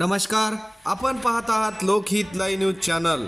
नमस्कार आपण पाहत आहात लोकहित लाई न्यूज चॅनल.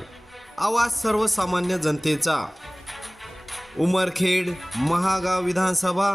आवाज सर्वसामान्य जनतेचा. उमरखेड महागाव विधानसभा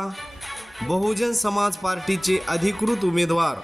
बहुजन समाज पार्टीचे अधिकृत उमेदवार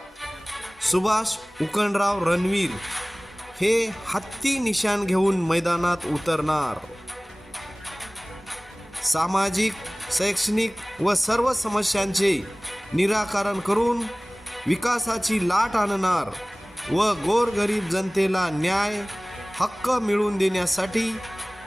सुभाष उकणराव रणवीर हे हत्ती निशाण घेऊन मैदानात उतरणार. सामाजिक शैक्षणिक व सर्व समस्यांचे निराकरण करून विकासाची लाट आणणार. व गोरगरीब जनतेला न्याय हक्क मिळवून देण्यासाठी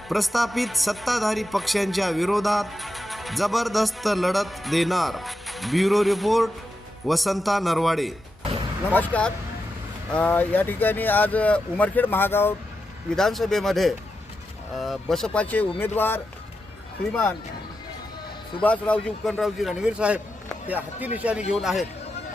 प्रस्थापित सत्ताधारी पक्षांच्या विरोधात जबरदस्त लढत देणार. Bureau report Vasanta Narwade. नमस्कार. या ठिकाणी आज उमरखेड महागाव विधानसभेमध्ये बसपाचे उमेदवार श्रीमान सुभाषरावजी उक्कनरावजी रणवीर साहेब हे हत्ती निशाणी घेऊन आहेत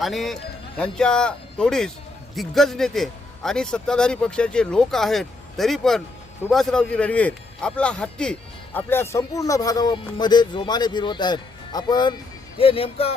आणि त्यांच्या तोडीस दिग्गज नेते आणि सत्ताधारी पक्षाचे लोक आहेत तरी पण सुभाषरावजी रणवीर आपला हत्ती आपल्या संपूर्ण भागामध्ये जोमाने फिरवत आहेत. आपण ते नेमका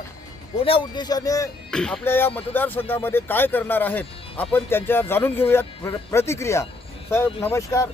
कोण्या उद्देशाने आपल्या या मतदारसंघामध्ये काय करणार आहेत आपण त्यांच्या जाणून घेऊयात प्र- प्रतिक्रिया. साहेब नमस्कार.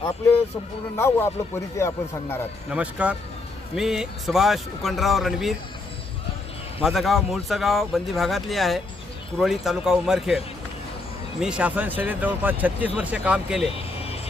आपले संपूर्ण नाव व आपलं परिचय आपण सांगणार आहात. नमस्कार. मी सुभाष उकणराव रणवीर. माझं गाव मूळचं गाव बंदी भागातली आहे कुरळी तालुका उमरखेड. मी शासन सेवेत जवळपास छत्तीस वर्षे काम केले.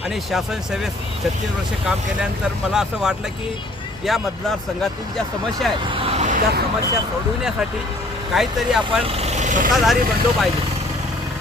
आणि शासन सेवेत छत्तीस वर्षे काम केल्यानंतर मला असं वाटलं की या मतदारसंघातील ज्या समस्या आहेत त्या समस्या सोडवण्यासाठी काहीतरी आपण सत्ताधारी बनलो पाहिजे.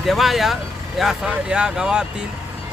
तेव्हा या या स या गावातील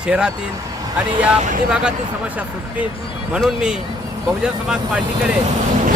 शहरातील आणि या बंदी भागातील समस्या सुटतील म्हणून मी बहुजन समाज पार्टीकडे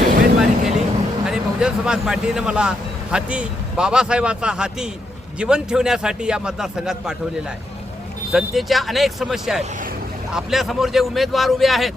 उमेदवारी केली. आणि बहुजन समाज पार्टीनं मला हाती बाबासाहेबाचा हाती जीवन ठेवण्यासाठी या मतदारसंघात पाठवलेला आहे. जनतेच्या अनेक समस्या आहेत. आपल्यासमोर जे उमेदवार उभे आहेत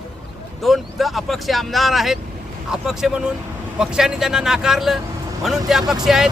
दोन तर अपक्ष आमदार आहेत. अपक्ष म्हणून पक्षाने त्यांना नाकारलं म्हणून ते अपक्ष आहेत.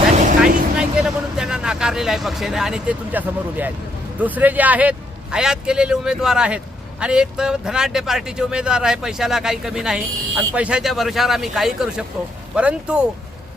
त्यांनी काहीच नाही केलं म्हणून त्यांना नाकारलेलं आहे पक्षाने आणि ते तुमच्यासमोर उभे आहेत. दुसरे जे आहेत आयात केलेले उमेदवार आहेत आणि एक तर धनाढ्य पार्टीचे उमेदवार आहे पैशाला काही कमी नाही आणि पैशाच्या भरोशावर आम्ही काही करू शकतो. परंतु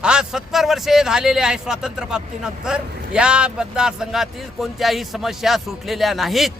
आज सत्तर वर्षे झालेले आहे स्वातंत्र्य प्राप्तीनंतर. या मतदारसंघातील कोणत्याही समस्या सुटलेल्या नाहीत.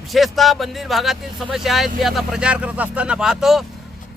विशेषतः बंदीर भागातील समस्या आहेत मी आता प्रचार करत असताना पाहतो.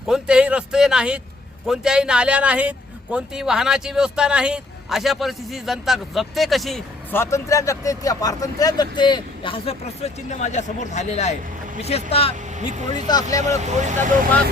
कोणतेही रस्ते नाहीत कोणत्याही नाल्या नाहीत कोणतीही वाहनाची व्यवस्था नाही अशा परिस्थितीत जनता जगते कशी? स्वातंत्र्यात जगते किंवा पारतंत्र्यात जगते? असं प्रश्नचिन्ह माझ्यासमोर झालेला झालेलं आहे. विशेषतः मी कोळीचा असल्यामुळे कोळीचा जवळपास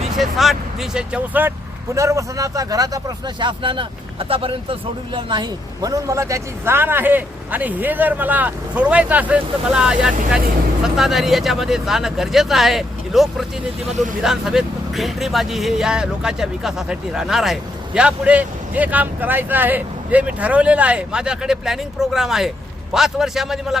तीनशे साठ तीनशे चौसष्ट पुनर्वसनाचा घराचा प्रश्न शासनानं आतापर्यंत सोडविला नाही. म्हणून मला त्याची जाण आहे आणि हे जर मला सोडवायचं असेल तर मला या ठिकाणी सत्ताधारी याच्यामध्ये जाणं गरजेचं आहे. की लोकप्रतिनिधीमधून विधानसभेत एंट्रीबाजी हे या लोकांच्या विकासासाठी राहणार आहे. यापुढे जे काम करायचं आहे जे मी ठरवलेलं आहे. माझ्याकडे प्लॅनिंग प्रोग्राम आहे. पाच वर्षामध्ये मला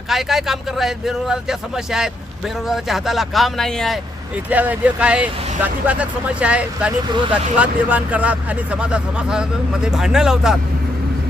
काय काय काम करणार आहेत बेरोजगाराच्या समस्या आहेत. बेरोजगाराच्या हाताला काम नाही आहे. इथल्या जे काय जातीवादक समस्या आहे जाणीवपूर्व जातीवाद निर्माण करतात आणि समाजा समाजामध्ये भांडणं लावतात.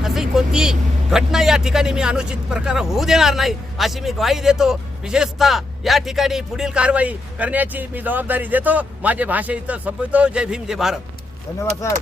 अशी कोणती घटना या ठिकाणी मी अनुचित प्रकार होऊ देणार नाही अशी मी ग्वाही देतो. विशेषतः या ठिकाणी पुढील कारवाई करण्याची मी जबाबदारी देतो. माझे भाषे इथं संपवतो. जय भीम जय भारत. धन्यवाद साहेब.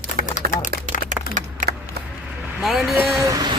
माननीय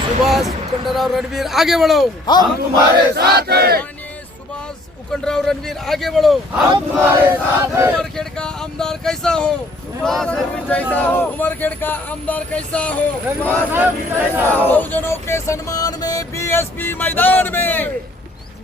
सुभाष उकंडराव रणवीर आगे बढ़ो हम तुम्हारे साथ हैं. सुभाष रणवीर आगे बढ़ो। हम तुम्हारे साथ हैं। उमरखेड़ का आमदार कैसा हो? जैसा हो? उमरखेड़ का आमदार कैसा हो? हो? बहुजनों के सम्मान में बीएसपी मैदान में।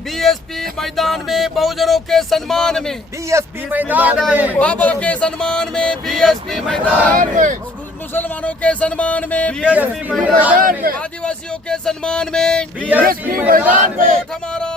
बीएसपी मैदान में बहुजनों के सम्मान में। डीएसपी मैदान में। बाबा के सम्मान में बीएसपी मैदान में। मुसलमानों के सम्मान में बीएसपी मैदान में। आदिवासियों के सम्मान में बीएसपी मैदान में। हमारा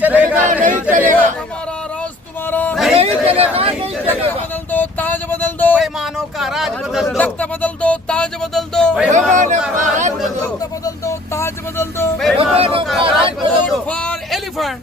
चलेगा नहीं चलेगा। हमारा राज तुम्हारा। नहीं चलेगा नहीं चलेगा। बदल दो ताज बदल दो। पैमानों का राज बदल दो। तख्त बदल दो ताज बदल दो। पैमानों का राज बदल दो। तख्त बदल दो ताज बदल दो। पैमानों का राज बदल दो। Vote for elephant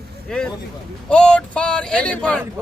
vote for elephant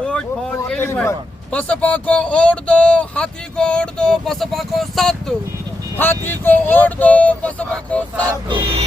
BSP को ओढ़ दो हाथी को ओढ़ दो बसपा को साथ दो। हाथी को ओढ़ दो।